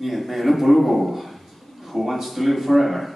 nii et meie lõpulugu Who wants to live forever.